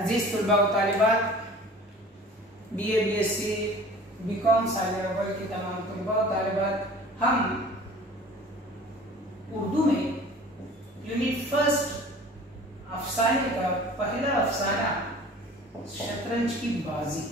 अज़ीज़ तलबा तालिबात B A B S C B com सालिया रबल की तमाम तलबा तालिबात हम उर्दू में यूनिट फ़र्स्ट अफसाने का पहला अफसाना शतरंज की बाजी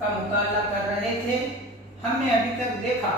का मुताला कर रहे थे। हमने अभी तक देखा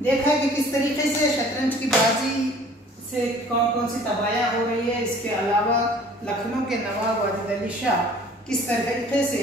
देखा कि किस तरीके से शतरंज की बाजी से कौन कौन सी तबाया हो रही है। इसके अलावा लखनऊ के नवाब वाजिद अली शाह किस तरीके से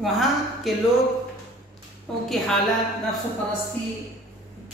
वहाँ के लोग की हालात नफ्स परस्ती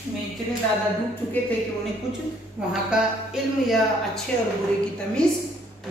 में इतने ज़्यादा डूब चुके थे कि उन्हें कुछ वहाँ का इल्म या अच्छे और बुरे की तमीज़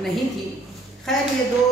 नहीं थी। खैर, ये दो,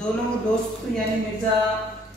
दोनों दोस्त यानी मिर्ज़ा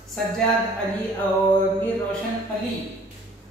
सज्जाद अली और मीर रोशन अली,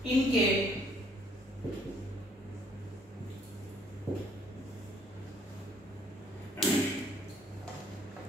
इनके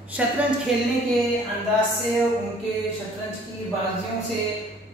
शतरंज खेलने के अंदाज से, उनके शतरंज की बाजियों से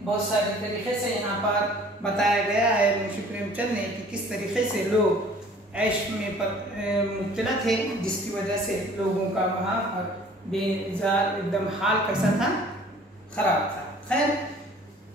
बहुत सारे तरीके से यहाँ पर बताया गया है मुंशी प्रेमचंद ने कि किस तरीके से लोग ऐश में मुबतला थे, जिसकी वजह से लोगों का वहाँ पर बेजार एकदम हाल कैसा था। खराब था। खैर,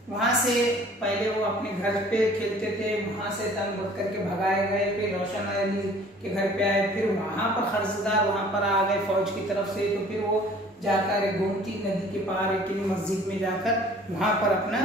वहाँ से पहले वो अपने घर पे खेलते थे, वहाँ से तंग बद करके भगाए गए, फिर रोशन अली के घर पे आए, फिर वहाँ पर खर्चदार वहाँ पर आ गए फौज की तरफ़ से तो फिर वो जाकर गोमती नदी के पार, एक मस्जिद में जाकर वहाँ पर अपना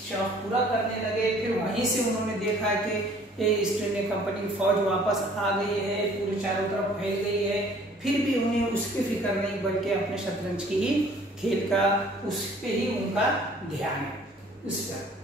शौक पूरा करने लगे। फिर वहीं से उन्होंने देखा कि ईस्ट इंडिया कंपनी की फौज वापस आ गई है, पूरे चारों तरफ़ फैल गई है। फिर भी उन्हें उसकी फ़िक्र नहीं, बल्कि अपने शतरंज की ही खेल का, उस पर ही उनका ध्यान है। उस पर।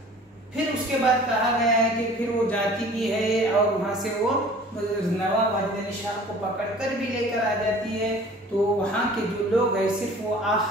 फिर उसके बाद कहा गया है कि फिर वो जाती भी है और वहाँ से वो नवाब अली शाह को पकड़ कर भी लेकर आ जाती है। तो वहाँ के जो लोग हैं, सिर्फ़ वो आह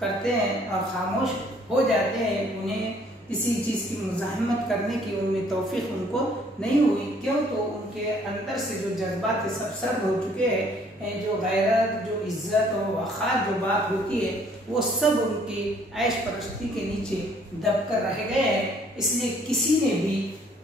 करते हैं और खामोश हो जाते हैं, उन्हें किसी चीज़ की मुजाहमत करने की उनमें तोफीक उनको नहीं हुई। क्यों? तो उनके अंदर से जो जज्बात सब सर्द हो चुके हैं जो गैरत जो इज़्ज़त और वक़ार जो बात होती है वो सब उनकी ऐश परस्ती के नीचे दब कर रह गए हैं। इसलिए किसी ने भी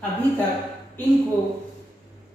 अभी तक इनको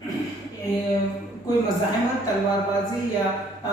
ए, कोई मजाहमत तलवारबाजी या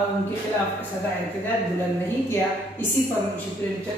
उनके खिलाफ सदा एहतजाज बुलंद नहीं किया। इसी पर मुंशी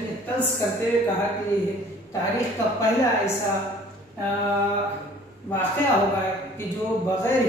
ने तर्ज करते हुए कहा कि तारीख का पहला ऐसा वाक़ होगा कि जो बगैर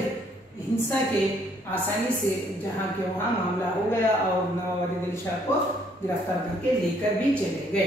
हिंसा के आसानी से जहाँ के वहाँ मामला हो गया और नवाब अली शाह को गिरफ़्तार करके लेकर भी चले गए।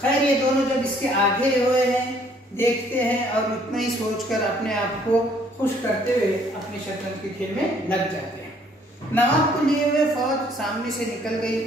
खैर, ये दोनों जब इसके आगे हुए हैं, देखते हैं और उतना ही सोचकर अपने आप को खुश करते हुए अपने शतरंज के खेल में लग जाते हैं। नवाब को लिए हुए फौज सामने से निकल गई।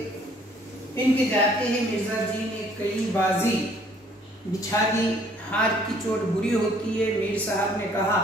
इनके जाते ही मिर्ज़ा जी ने कई बाजी बिछा दी। हार की चोट बुरी होती है, मीर साहब ने कहा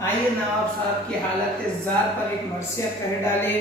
आइए नवाब साहब की हालत जार पर एक मरसिया कह डाले।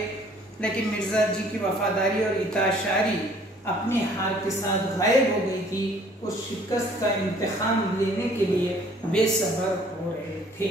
लेकिन मिर्ज़ा जी की वफादारी और इताशारी अपने हार के साथ गायब हो गई थी, उस शिकस्त का इंतखाम लेने के लिए बेसबर हो रहे थे।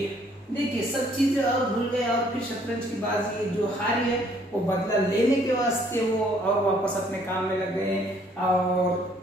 देखिए, सब चीज़ें और भूल गए और फिर शतरंज की बाजी जो हारी है, वो बदला लेने के वास्ते वो और वापस अपने काम में लग गए और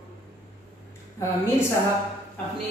मीर साहब अपनी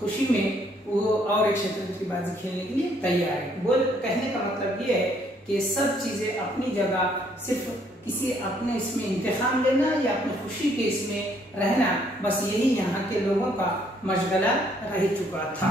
खुशी में वो और एक शतरंज की बाजी खेलने के लिए तैयार है। बोल, कहने का मतलब ये है कि सब चीज़ें अपनी जगह, सिर्फ़ किसी अपने इसमें इंतखाम लेना या अपनी खुशी के इसमें रहना, बस यही यहाँ के लोगों का मशगला रह चुका था।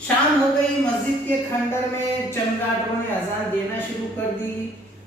शाम हो गई, मस्जिद के खंडर में चमगाडरों ने अजान देना शुरू कर दी।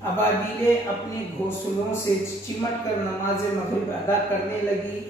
अबादीले अपने घोंसलों से चिमट कर नमाज़ मगरिब अदा करने लगी।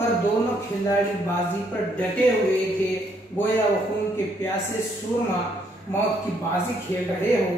पर दोनों खिलाड़ी बाजी पर डटे हुए थे। गोया वो खून के प्यासे सुरमा मौत की बाजी खेल रहे हो।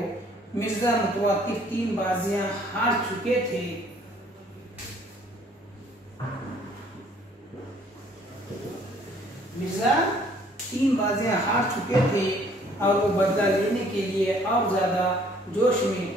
मिर्ज़ा मुतवातिर तीन बाजियाँ हार चुके थे। मिर्ज़ा तीन बाजियाँ हार चुके थे और वो बदला लेने के लिए और ज़्यादा जोश में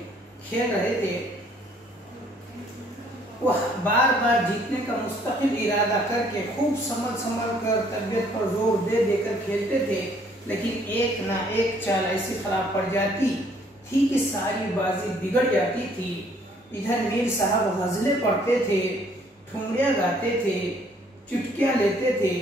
खेल रहे थे। वो बार बार जीतने का मुस्तकिल इरादा करके खूब संभल संभल कर तबियत पर ज़ोर दे देकर खेलते थे, लेकिन एक ना एक चाल ऐसी खराब पड़ जाती थी कि सारी बाजी बिगड़ जाती थी। इधर मीर साहब गजले पढ़ते थे, ठुमरिया गाते थे, चुटकियाँ लेते थे,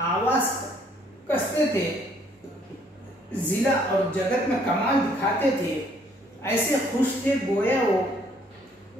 आवाज़ कसते थे, जिला और जगत में कमाल दिखाते थे। ऐसे खुश थे गोया वो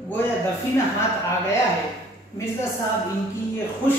गोया दफीना हाथ आ गया है। मिर्ज़ा साहब इनकी ये खुश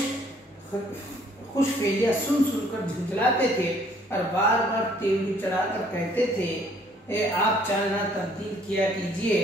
खुश फेलिया सुन सुनकर झुंझलाते थे और बार बार टेबल चढ़ाकर कहते थे, ए, आप चालना तब्दील किया कीजिए।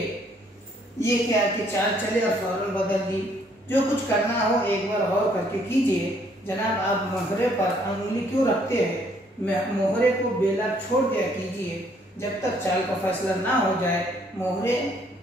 ये क्या कि चाल चले और फ़ौरन बदल दी? जो कुछ करना हो एक बार और करके कीजिए। जनाब, आप मोहरे पर अंगुली क्यों रखते हैं? मोहरे को बेला छोड़ दिया कीजिए। जब तक चाल का फैसला ना हो जाए, मोहरे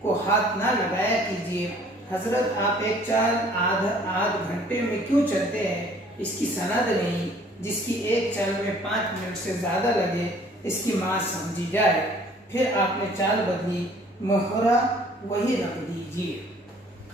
को हाथ ना लगाया कीजिए। हज़रत, आप एक चाल आध आध घंटे में क्यों चलते हैं? इसकी सनद नहीं, जिसकी एक चाल में पाँच मिनट से ज़्यादा लगे, इसकी माँ समझी जाए। फिर आपने चाल बदली, मोहरा वही रख दीजिए।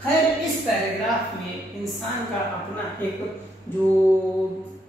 खैर, इस पैराग्राफ में इंसान का अपना एक जो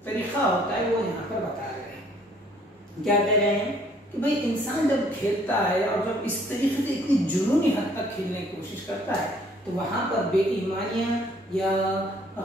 तरीका होता है, वो यहाँ पर बता रहे हैं। क्या कह रहे हैं? कि भाई इंसान जब खेलता है और जब इस तरीके से इतनी जुनूनी हद तक खेलने की कोशिश करता है तो वहाँ पर बेईमानियाँ या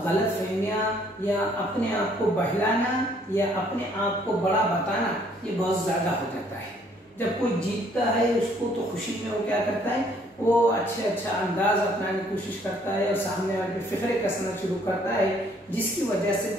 गलत फहमियाँ या अपने आप को बहलाना या अपने आप को बड़ा बताना, ये बहुत ज़्यादा हो जाता है। जब कोई जीतता है, उसको तो खुशी में वो क्या करता है? वो अच्छे अच्छा अंदाज अपनाने की कोशिश करता है और सामने वाले पे फिक्रे कसना शुरू करता है, जिसकी वजह से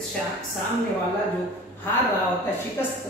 सामने वाला जो हार रहा होता है, शिकस्त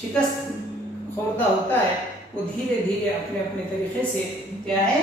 शिकस्त खोरदा होता है, वो धीरे धीरे अपने अपने तरीके से क्या है?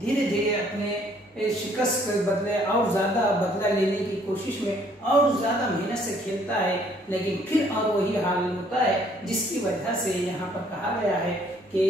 धीरे धीरे अपने शिकस्त बदले, और ज़्यादा बदला लेने की कोशिश में, और ज़्यादा मेहनत से खेलता है, लेकिन फिर और वही हाल होता है, जिसकी वजह से यहाँ पर कहा गया है कि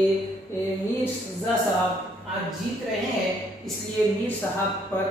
मीर साहब आज जीत रहे हैं, इसलिए मीर साहब पर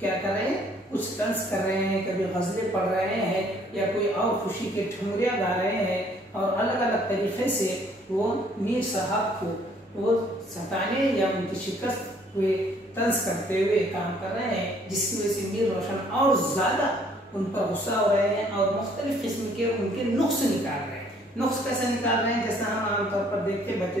क्या कर? रहे हैं कुछ तंस कर रहे हैं, कभी गजले पढ़ रहे हैं, या कोई और खुशी के ठुमरिया गा रहे हैं, और अलग अलग तरीके से वो मीर साहब को, वो सताने या उनकी शिकस्त हुए तंज करते हुए काम कर रहे हैं, जिसकी वजह से मीर रोशन और ज़्यादा उन पर गुस्सा हो रहे हैं और मुख्तलिफ़ किस्म के उनके नुक्स निकाल रहे हैं। नुक्स कैसे निकाल रहे हैं? जैसा हम आमतौर पर देखते हैं, बच्चे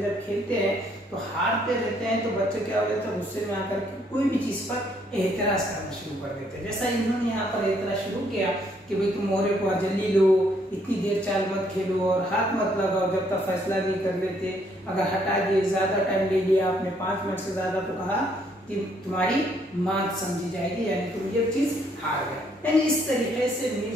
जब खेलते हैं तो हारते रहते हैं तो बच्चे क्या हो जाते हैं, गुस्से में आकर कोई भी चीज़ पर एहतराज करना शुरू कर देते हैं। जैसा इन्होंने यहाँ पर एहतराज शुरू किया कि भाई तुम मोहरे को जल्दी लो, इतनी देर चाल मत खेलो और हाथ मत लगाओ, जब तक फैसला नहीं कर लेते, अगर हटा दिए, ज़्यादा टाइम ले लिया आपने, पाँच मिनट से ज़्यादा तो कहा कि तुम्हारी मांग समझी जाएगी, यानी तुम ये चीज़ हार गए। यानी इस तरीके से मीर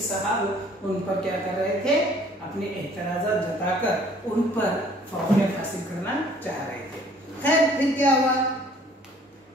साहब उन पर क्या कर रहे थे? अपने एतराज़ जताकर उन पर फौजियत हासिल करना चाह रहे थे। खैर, फिर क्या हुआ?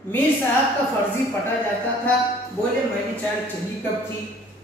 मीर साहब का फर्जी पटा जाता था। बोले मैंने चाल चली कब थी?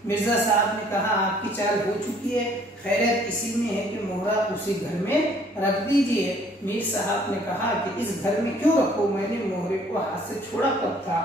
मिर्ज़ा साहब ने कहा, आपकी चाल हो चुकी है। खैरत इसी में है कि मोहरा उसी घर में रख दीजिए। मीर साहब ने कहा कि, इस घर में क्यों रखो? मैंने मोहरे को हाथ से छोड़ा कब था?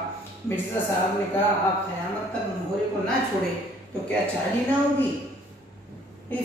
मिर्ज़ा साहब ने कहा, आप कयामत तक मोहरे को ना छोड़े तो क्या चाली ना होगी?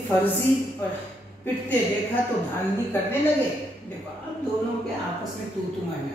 फर्जी पिटते देखा तो धांधली करने लगे। देखो अब दोनों के आपस में तू तुम्हारे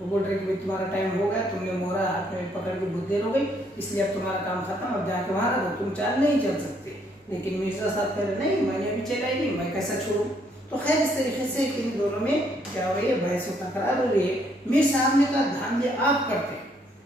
वो बोल रहे कि भाई तुम्हारा टाइम हो गया, तुमने मोरा हाथ में पकड़ के बुद्धि हो गई इसलिए अब तुम्हारा काम खत्म, अब जाके वहाँ रखो तुम चाल नहीं चल सकते। लेकिन मिर्ज़ा साहब कह रहे नहीं, मैंने अभी चला ही नहीं, मैं कैसा छोड़ू? तो खैर, इस तरीके से इन दोनों में क्या हो रही है बहस तकरार हो रही है। मीर साहब ने कहा, धांधली आप करते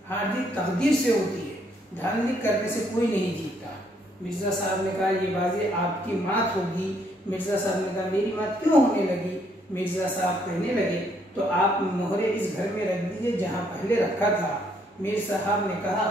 हार्दिक तकदीर से होती है, धांधली करने से कोई नहीं जीतता। मिर्ज़ा साहब ने कहा, ये बाजी आपकी मात होगी। मिर्ज़ा साहब ने कहा, मेरी मात क्यों होने लगी? मिर्ज़ा साहब कहने लगे तो आप मोहरे इस घर में रख दीजिए जहाँ पहले रखा था। मीर साहब ने कहा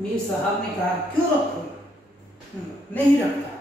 मीर साहब ने कहा क्यों रखो? हम्म, नहीं रखा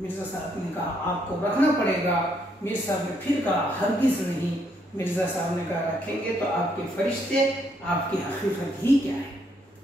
मिर्ज़ा साहब ने कहा आपको रखना पड़ेगा। मीर साहब ने फिर कहा हरगिज नहीं। मिर्ज़ा साहब ने कहा रखेंगे तो आपके फरिश्ते आपकी हकीकत ही क्या है?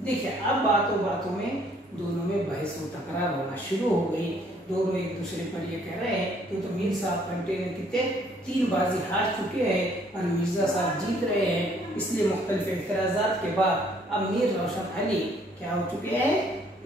देखिए अब बातों बातों में दोनों में बहस व तकरार होना शुरू हो गई। दोनों एक दूसरे पर ये कह रहे हैं कि तो मीर साहब कंटेनर कितने तीन बाजी हार चुके हैं और मिर्ज़ा साहब जीत रहे हैं। इसलिए मुख्तलिफ़ एतराज़ा के बाद अब मीर रोशन अली क्या हो चुके हैं?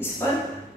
इस पर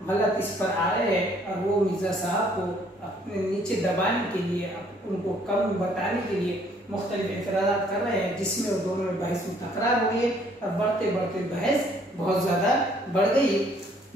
गलत इस पर आ रहे हैं और वो मिर्ज़ा साहब को अपने नीचे दबाने के लिए, उनको कम बताने के लिए मुख्तलिफ़ एतराज़ा कर रहे हैं, जिसमें वो दोनों बहस में तकरार हो गई और बढ़ते बढ़ते बहस बहुत ज़्यादा बढ़ गई।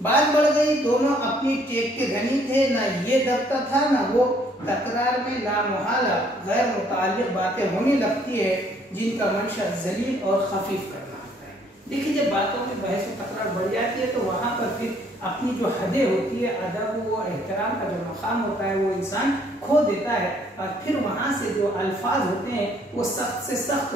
बात बढ़ गई, दोनों अपनी टेक के धनी थे, ना ये दबता था, ना वो तकरार में लामहाला गैर मुतल बातें होने लगती है, जिनका मंशा जलील और खफीफ करना होता है। देखिए, जब बातों में बहस तकरार बढ़ जाती है तो वहाँ पर फिर अपनी जो हदें होती है, अदब वो, एहतराम का जो मकाम होता है, वो इंसान खो देता है। और फिर वहाँ से जो अल्फाज होते हैं, वो सख्त से सख्त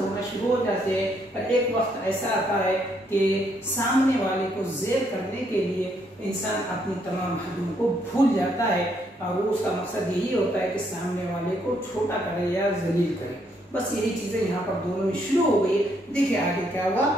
होना शुरू हो जाते हैं। और एक वक्त ऐसा आता है कि सामने वाले को जेर करने के लिए इंसान अपनी तमाम हदों को भूल जाता है। और वो उसका मकसद यही होता है कि सामने वाले को छोटा करे या जलील करे। बस यही चीज़ें यहाँ पर दोनों में शुरू हो गई। देखिए आगे क्या हुआ।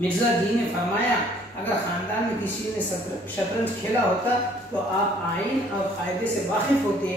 मिर्ज़ा जी ने फरमाया अगर खानदान में किसी ने शतरंज खेला होता तो आप आइन और कायदे से वाकिफ होते।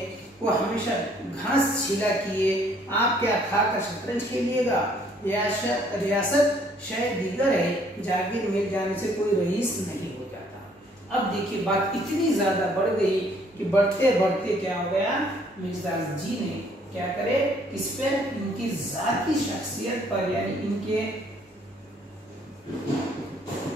वो हमेशा घास छीला किए। आप क्या खाकर शतरंज खेलिएगा? रियासत शायद दीगर है। जागीर मिल जाने से कोई रईस नहीं हो जाता। अब देखिए, बात इतनी ज़्यादा बढ़ गई कि बढ़ते बढ़ते क्या हो गया? मिर्ज़ा जी ने क्या करे? इस पर इनकी जाती शख्सियत पर, यानी इनके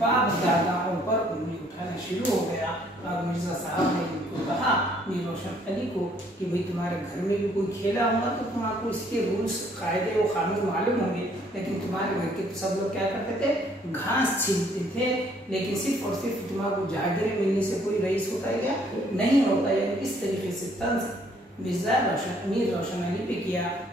बाप दादाओं पर उंगली उठाना शुरू हो गया। और मिर्ज़ा साहब ने इनको कहा मीर रोशन अली को कि भाई तुम्हारे घर में भी कोई खेला होगा तो तुम्हारे इसके रूल्स, कायदे वो कानून मालूम होंगे। लेकिन तुम्हारे घर के सब लोग क्या करते थे? घास छीनते थे। लेकिन सिर्फ़ और सिर्फ़ तुम्हारे जागीरें मिलने से कोई रईस होता है क्या? नहीं होता यानी इस तरीके से तंज मिर्ज़ा रोशन, मीर रोशन अली पे किया।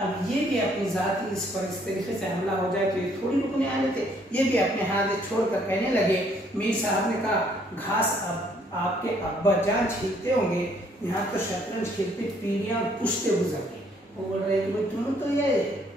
अब ये भी अपनी जाति इस पर इस तरीके से हमला हो जाए तो ये थोड़ी रुकने आने थे ये भी अपने हाथ छोड़कर कहने लगे, मीर साहब ने कहा, घास अब आपके अब्बा जान छीलते होंगे, यहाँ तो शतरंज खेलते पीढ़ियाँ और पुश्ते गुजर गई वो बोल रहे कि तुम तो ये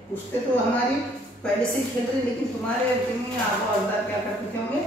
पुश्ते तो हमारी पहले से खेल रहे लेकिन तुम्हारे आबा अजदार क्या करते थे होंगे?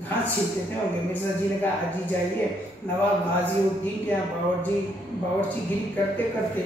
घास छीलते थे होंगे। मिर्ज़ा जी ने कहा अजी जाइए, नवाब गाजी उद्दीन के यहाँ बावर्ची बावर्ची गिरी करते करते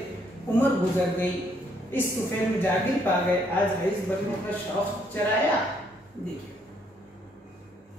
उम्र गुजर गई। इस तुफेल में जागिर पा गए। आज रईस बनने का शौक चराया। देखिए,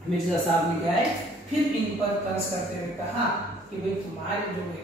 मिर्ज़ा साहब ने गए फिर इन पर तंज करते हुए कहा कि भाई तुम्हारे जो है,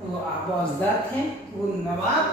वो आबाजदार थे, वो नवाब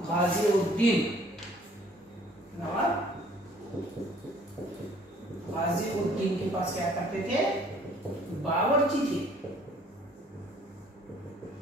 गाजी उद्दीन नवाब गाजी उद्दीन के पास क्या करते थे? बावर्ची थी।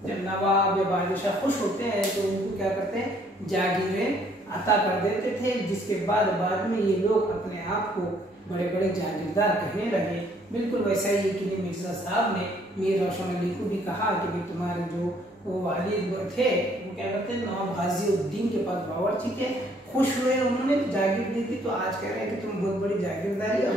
जब नवाब या बादशाह खुश होते हैं तो उनको क्या करते हैं? जागीरें अता कर देते थे, जिसके बाद बाद में ये लोग अपने आप को बड़े बड़े जागीरदार कहने लगे बिल्कुल वैसा ही कि मिर्ज़ा साहब ने मीर रोशन अली को भी कहा कि भाई तुम्हारे जो वो वालिद थे, वो क्या करते हैं? नवाब गाजी उद्दीन के पास बावर्ची थे, खुश हुए, उन्होंने जागीर दी थी तो आज कह रहे हैं कि तुम बहुत बड़ी जागीरदारी और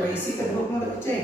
वैसी का धोख बच्चे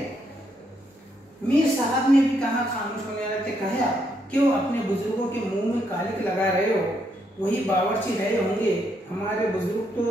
मीर साहब ने भी कहा, खामोश होने वाले थे कहे आप? क्यों अपने बुज़ुर्गों के मुँह में कालिक लगा रहे हो? वही बावर्ची रहे होंगे। हमारे बुज़ुर्ग तो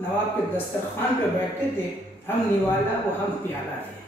नवाब के दस्तरखान पर बैठते थे। हम निवाला वो हम प्याला थे।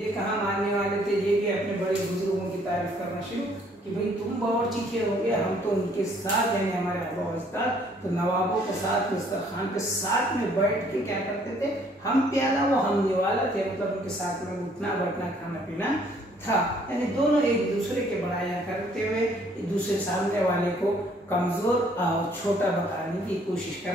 ये कहा मानने वाले थे? ये भी अपने बड़े बुज़ुर्गों की तारीफ़ करना शुरू कि भाई, तुम बावर्ची थे होंगे हम तो उनके साथ यानी हमारे अबा तो नवाबों के साथ, दस्तरखान के साथ में बैठ के क्या करते थे? हम प्याला वो हम निवाला थे। मतलब उनके साथ में उठना बैठना खाना पीना था। यानी दोनों एक दूसरे के बढ़ाया करते हुए दूसरे सामने वाले को कमज़ोर और छोटा बताने की कोशिश कर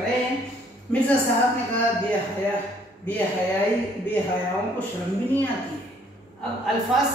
रहे हैं। मिर्ज़ा साहब ने कहा, बेहया, बेहयाई, बेहयाओं को शर्म भी नहीं आती अब अल्फाज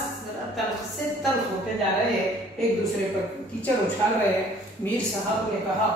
तल्ख से तल्ख होते जा रहे हैं, एक दूसरे पर कीचड़ उछाल रहे हैं। मीर साहब ने कहा,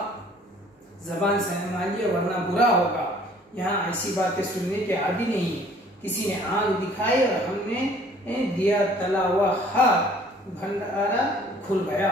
जबान से मानिए, वरना बुरा होगा। यहाँ ऐसी बातें सुनने के आदि नहीं किसी ने आग दिखाई और हमने दिया, तला हुआ हाथ भंडारा खुल गया।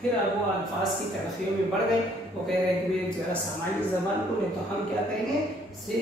फिर अब वो अल्फाज की तरफियों में बढ़ गए। वो कह रहे हैं कि जरा सामान्य जबान को नहीं तो हम क्या कहेंगे? से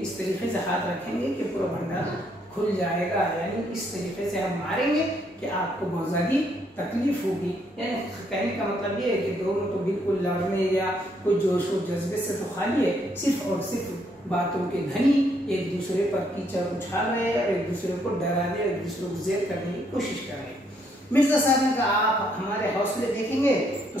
इस तरीके से हाथ रखेंगे कि पूरा भंडारा खुल जाएगा। यानी इस तरीके से हम मारेंगे कि आपको बहुत ज़्यादा तकलीफ़ होगी। यानी कहने का मतलब ये है कि दोनों तो बिल्कुल लड़ने या कोई जोश और जज्बे से तो खाली है। सिर्फ़ और सिर्फ़ बातों के धनी एक दूसरे पर कीचड़ उछाल रहे हैं और एक दूसरे को डराने एक दूसरे को जेर करने की कोशिश कर रहे हैं। मिर्ज़ा साहब ने कहा आप हमारे हौसले देखेंगे तो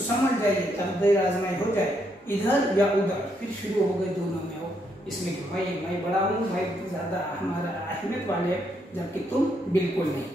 समझ जाइए तब आजमाई हो जाए, इधर या उधर, फिर शुरू हो गए दोनों में हो। इसमें कि भाई, मैं बड़ा हूँ, भाई ज़्यादा हमारा अहमियत वाले जबकि तुम बिल्कुल नहीं।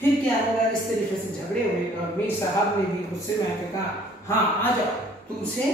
फिर क्या होगा, इस तरीके से झगड़े हुए, और मीर साहब ने भी गुस्से में आकर कहा हाँ आ जाओ, तुमसे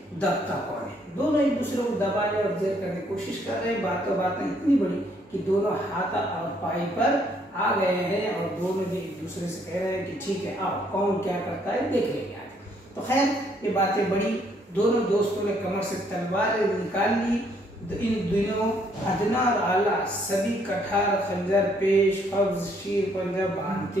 दबता कौन है? दोनों एक दूसरे को दबाने और जेर करने की कोशिश कर रहे हैं। बातों बातें इतनी बड़ी कि दोनों हाथ और पाई पर आ गए हैं और दोनों भी एक दूसरे से कह रहे हैं कि ठीक है आओ कौन क्या करता है, देख लेंगे आज तो खैर, ये बातें बड़ी, दोनों दोस्तों ने कमर से तलवार निकाल ली। इन दिनों अदना और आला सभी कठार खंजर, पेश कब्ज शीर पंजा बांधते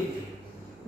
थे।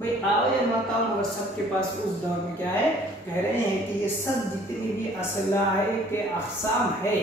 भाई आओ या मत आओ मगर सबके पास उस दौर में क्या है? कह रहे हैं कि ये सब जितनी भी असला है के अकसाम है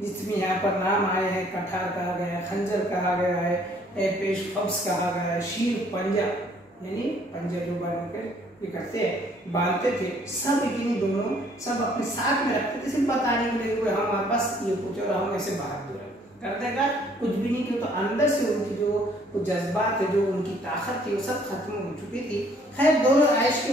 जितनी यहाँ पर नाम आए हैं कठार कहा गया है खंजर कहा गया है पेश कब्ज कहा गया है शीर पंजा यानी पंजा जो बाँध कर ये करते हैं बांधते थे। सब इतनी दोनों सब अपने साथ में रखते थे सिर्फ़ बताने के लिए हम हाँ, बस ये कुछ और हम ऐसे बाहर दूर करते देगा। कुछ भी नहीं, क्यों तो अंदर से उनकी जो जज्बात है जो उनकी ताकत थी, वो सब खत्म हो चुकी थी। खैर, दोनों ऐश के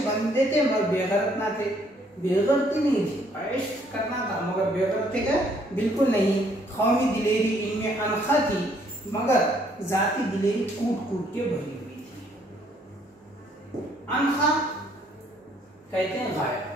बंदे थे, मगर बेगरत ना थे। बेगरती नहीं थी। ऐश करना था, मगर बेगरत थे क्या बिल्कुल नहीं। कौमी दिलेरी इनमें अनखा थी, मगर जाति दिलेरी कूट कूट के भरी हुई थी। अनखा कहते हैं गायब।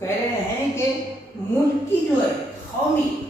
कह रहे हैं कि मुल्क की जो है, कौमी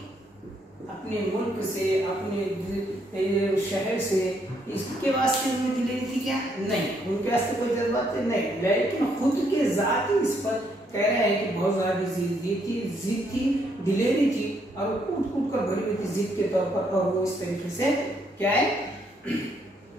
अपने मुल्क से, अपने शहर से, इसके वास्ते उन्हें दिलेरी थी क्या? नहीं। उनके वास्ते कोई जज्बात नहीं। लेकिन खुद के जात इस पर कह रहे हैं कि बहुत ज़्यादा जीत थी जीत थी दिलेरी थी और कूट कूट कर भरी हुई थी जीत के तौर पर। और वो इस तरीके से क्या है?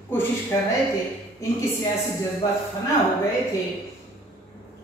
कोशिश कर रहे थे। इनके सियासी जज्बात फना हो गए थे।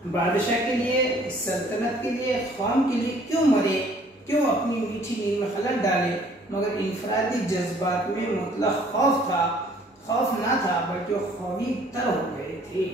बादशाह के लिए, सल्तनत के लिए कौम के लिए क्यों मरे? क्यों अपनी मीठी नींद में खलल डाले? मगर इंफरादी जज्बात में मतलब खौफ था। खौफ ना था, बल्कि खौफी तर हो गए थे।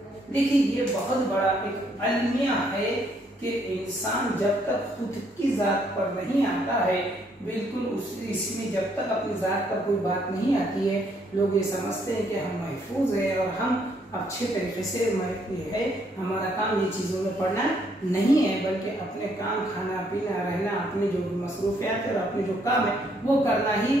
देखिए, ये बहुत बड़ा एक अलमिया है कि इंसान जब तक खुद की जात पर नहीं आता है, बिल्कुल उस इसमें जब तक अपनी जात पर कोई बात नहीं आती है, लोग ये समझते हैं कि हम महफूज है और हम अच्छे तरीके से ये है, हमारा काम ये चीज़ों में पढ़ना नहीं है, बल्कि अपने काम, खाना, पीना, रहना, अपने जो मसरूफियात है और अपने जो काम है, वो करना ही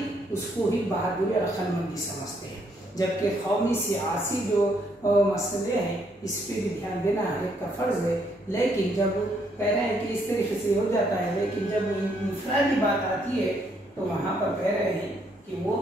उसको ही बहादुरी और अखलमंदी समझते हैं। जबकि कौमी सियासी जो मसले हैं, इस पर भी ध्यान देना हर एक का फ़र्ज़ है। लेकिन जब कह रहे हैं कि इस तरीके से हो जाता है, लेकिन जब इंफरादी बात आती है तो वहाँ पर कह रहे हैं कि वो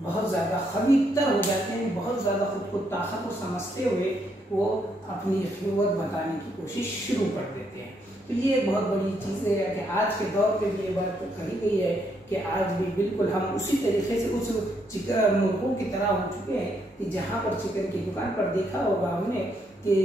बहुत ज़्यादा खबीतर हो जाते हैं, बहुत ज़्यादा खुद को ताकत समझते हुए वो अपनी क़वत बताने की कोशिश शुरू कर देते हैं। तो ये बहुत बड़ी चीज़ है कि आज के दौर पे भी ये बात तो कही गई है कि आज भी बिल्कुल हम उसी तरीके से उस चिकन मुर्गों की तरह हो चुके हैं कि जहाँ पर चिकन की दुकान पर देखा होगा हमने कि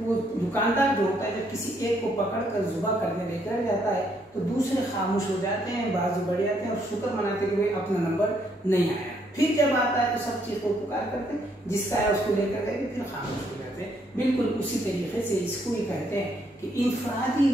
वो दुकानदार जो होता है जब किसी एक को पकड़ कर जुबा करने लेकर जाता है तो दूसरे खामोश हो जाते हैं, बाजू बढ़ जाते हैं और शुक्र मनाते कि भाई अपना नंबर नहीं आया। फिर जब आता है तो सब चीज़ को पुकार करते हैं, जिसका है उसको लेकर गए, फिर खामोश हो जाते हैं। बिल्कुल उसी तरीके से इसको ही कहते हैं कि इंफरादी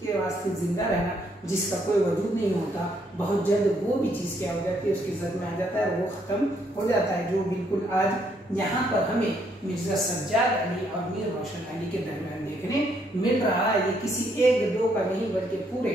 के वास्ते ज़िंदा रहना, जिसका कोई वजूद नहीं होता, बहुत जल्द वो भी चीज़ क्या हो जाती है, उसकी जद में आ जाता है वो ख़त्म हो जाता है, जो बिल्कुल आज यहाँ पर हमें मिर्ज़ा सज्जाद अली और मीर रोशन अली के दरमियान देखने मिल रहा है। ये किसी एक दो का नहीं, बल्कि पूरे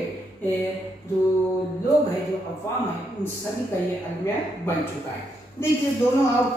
जो लोग हैं, जो अफवाम है, उन सभी का ये अलमिया बन चुका है। देखिए, दोनों आउट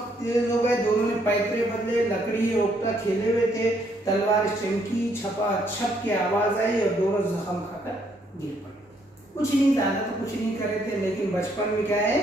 हो गए। दोनों ने पैतरे बदले, लकड़ी ओपटा खेले हुए थे। तलवार चमकी, छपा, छप की आवाज़ आई और दोनों जख्म खाकर गिर पड़े। कुछ नहीं ज़्यादा तो कुछ नहीं कर रहे थे, लेकिन बचपन में क्या है?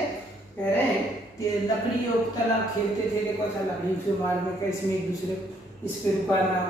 कह रहे हैं लकड़ी और तला खेलते थे, देखो था लकड़ी से मारने का इसमें एक दूसरे इस पे रुकाना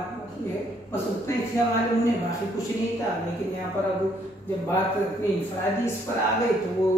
बस उतना ही था मालूम उन्हें बाकी कुछ नहीं था। लेकिन यहाँ पर अब जब बात अपनी इंफरादी इस पर आ गई तो वो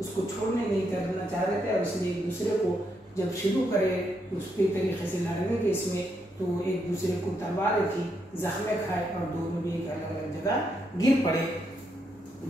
उसको छोड़ने नहीं करना चाह रहे थे और इसलिए एक दूसरे को जब शुरू करे, उस उसके तरीके से लड़ने के इसमें तो एक दूसरे को तलवारें थी, जख्मे खाए और दोनों भी एक अलग अलग जगह गिर पड़े।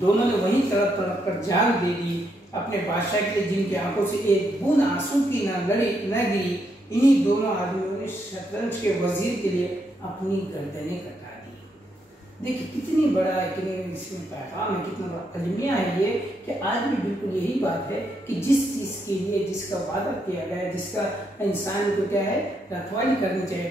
दोनों ने वही तरफ़ तरफ़ कर जान दे दी। अपने बादशाह के लिए जिनकी आँखों से एक बूंद आँसू की न लड़ी, न गिरी, इन्हीं दोनों आदमियों ने शतरंज के वज़ीर के लिए अपनी गर्दनें कटा दी। देखिए, कितनी बड़ा कितने इसमें पैगाम है, कितना बड़ा अलमिया है ये कि आज भी बिल्कुल यही बात है कि जिस चीज़ के लिए, जिसका वादा किया गया, जिसका इंसान को क्या है, रखवाली करनी चाहिए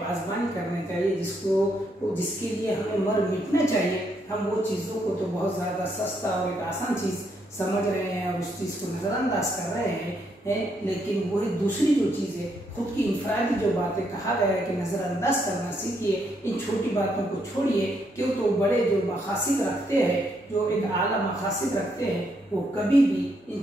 पासबानी करनी चाहिए, जिसको, जिसके लिए हमें मर मिटना चाहिए, हम वो चीज़ों को तो बहुत ज़्यादा सस्ता और एक आसान चीज़ समझ रहे हैं और उस चीज़ को नज़रअंदाज कर रहे हैं, है, लेकिन वही दूसरी जो चीज़ है, खुद की इंफरादी जो बातें कहा गया है कि नज़रअंदाज करना सीखिए, इन छोटी बातों को छोड़िए, क्यों तो बड़े जो मकासद रखते हैं, जो एक आला मकासद रखते हैं, वो कभी भी इन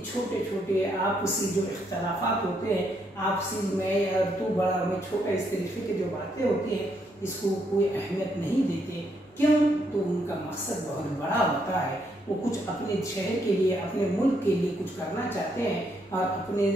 छोटे छोटे आपसी जो इख्तलाफात होते हैं, आपसी मैं या तू बड़ा, मैं छोटा, इस तरीके की जो बातें होती हैं, इसको कोई अहमियत नहीं देते। क्यों? तो उनका मकसद बहुत बड़ा होता है। वो कुछ अपने शहर के लिए, अपने मुल्क के लिए कुछ करना चाहते हैं और अपने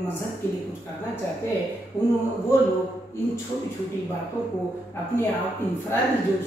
मज़हब के लिए कुछ करना चाहते हैं, उन, वो लोग इन छोटी छोटी बातों को अपने आप इंफरादी जो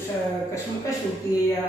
कशमकश होती है या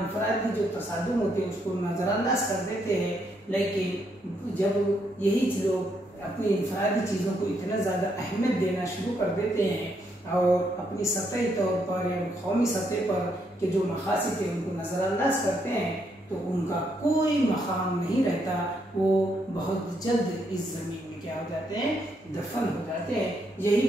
इंफरादी जो तसादुम होते हैं, उसको नज़रअंदाज कर देते हैं। लेकिन जब यही लोग अपनी इंफरादी चीज़ों को इतना ज़्यादा अहमियत देना शुरू कर देते हैं और अपनी सतही तौर पर या कौमी सतह पर के जो मकासद है, उनको नज़रअंदाज करते हैं तो उनका कोई मकाम नहीं रहता। वो बहुत जल्द इस ज़मीन में क्या हो जाते हैं? दफन हो जाते हैं। यही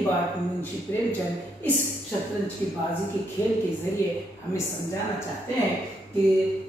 बात मुंशी प्रेमचंद इस शतरंज की बाजी के खेल के ज़रिए हमें समझाना चाहते हैं कि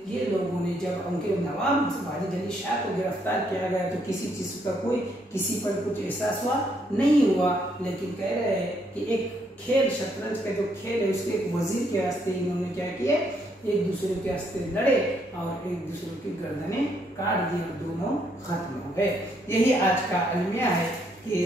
ये लोगों ने जब उनके नवाब वाजिद अली शाह को गिरफ़्तार किया गया तो किसी चीज़ का कोई, किसी पर कुछ एहसास हुआ? नहीं हुआ। लेकिन कह रहे हैं कि एक खेल, शतरंज का जो खेल है, उसके एक वज़ीर के वास्ते इन्होंने क्या किया एक दूसरे के वास्ते लड़े और एक दूसरे की गर्दनें काट दी और दोनों खत्म हो गए। यही आज का अलमिया है कि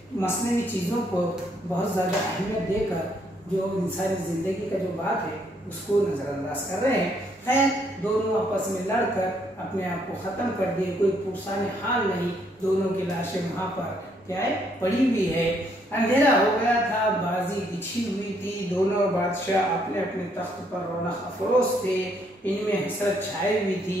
मसनवी चीज़ों को बहुत ज़्यादा अहमियत देकर जो इंसानी ज़िंदगी का जो बात है, उसको नज़रअंदाज कर रहे हैं। खैर, दोनों आपस में लड़कर अपने आप को ख़त्म कर दिए, कोई पुरसान हाल नहीं, दोनों की लाशें वहाँ पर क्या है? पड़ी हुई है। अंधेरा हो गया था, बाजी बिछी हुई थी। दोनों बादशाह अपने अपने तख्त पर रौनक अफरोज थे। इनमें हसरत छाई हुई थी।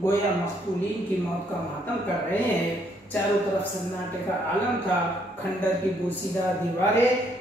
गोया मकतूलिन की मौत का मातम कर रहे हैं। चारों तरफ़ सन्नाटे का आलम था। खंडर की बुरसीदा दीवारें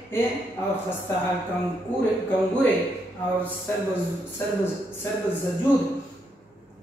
और खस्ता कंगुरे और सर्व सर्व जजूद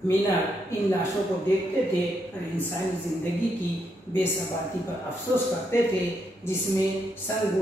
मीना इन लाशों को देखते थे और इंसानी ज़िंदगी की बेसबाती पर अफसोस करते थे, जिसमें सर्व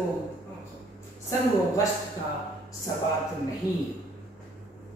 सर्व गश्त का सबात नहीं।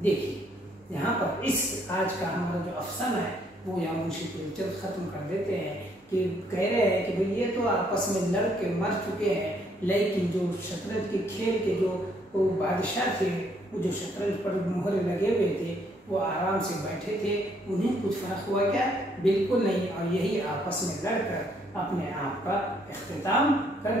देखिए, यहाँ पर इस आज का हमारा जो अफसाना है, वो यहाँ मुंशी जल्द खत्म कर देते हैं कि कह रहे हैं कि भाई ये तो आपस में लड़ के मर चुके हैं, लेकिन जो शतरंज के खेल के जो बादशाह थे, वो जो शतरंज पर मुहर लगे हुए थे वो आराम से बैठे थे, उन्हें कुछ फ़र्क हुआ क्या? बिल्कुल नहीं, और यही आपस में लड़कर अपने आप का अख्ताम कर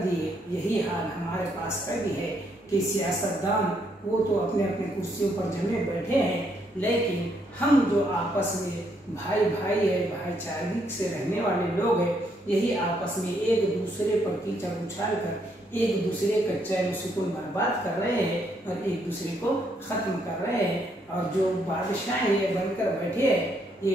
दिए। यही हाल हमारे पास कर भी है कि सियासतदान, वो तो अपने अपने कुर्सियों पर जमे बैठे हैं, लेकिन हम जो आपस में भाई भाई है भाईचारगी से रहने वाले लोग हैं, यही आपस में एक दूसरे पर कीचड़ उछाल कर एक दूसरे का चैन सुकून बर्बाद कर रहे हैं और एक दूसरे को खत्म कर रहे हैं। और जो बादशाह ये बनकर बैठे हैं, ये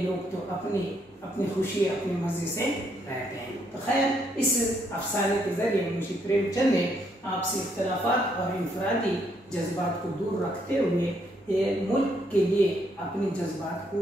लोग तो अपनी अपनी खुशी, अपने मज़े से रहते हैं। तो खैर, इस अफसाने के ज़रिए मुंशी प्रेमचंद ने आपसी इख्तलाफात और इनफरादी जज्बात को दूर रखते हुए ये मुल्क के लिए अपने जज्बात को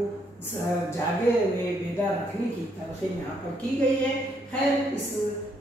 जागे हुए बेदार रखने की तरकीब यहाँ पर की गई है। खैर, इस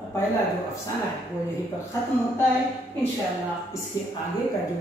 पहला जो अफसाना है, वो यहीं पर ख़त्म होता है। इन इसके आगे का जो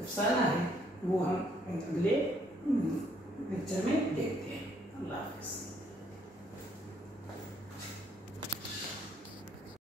अफसाना है, वो हम अगले लेक्चर में देखते हैं। अल्लाह हाफिज़।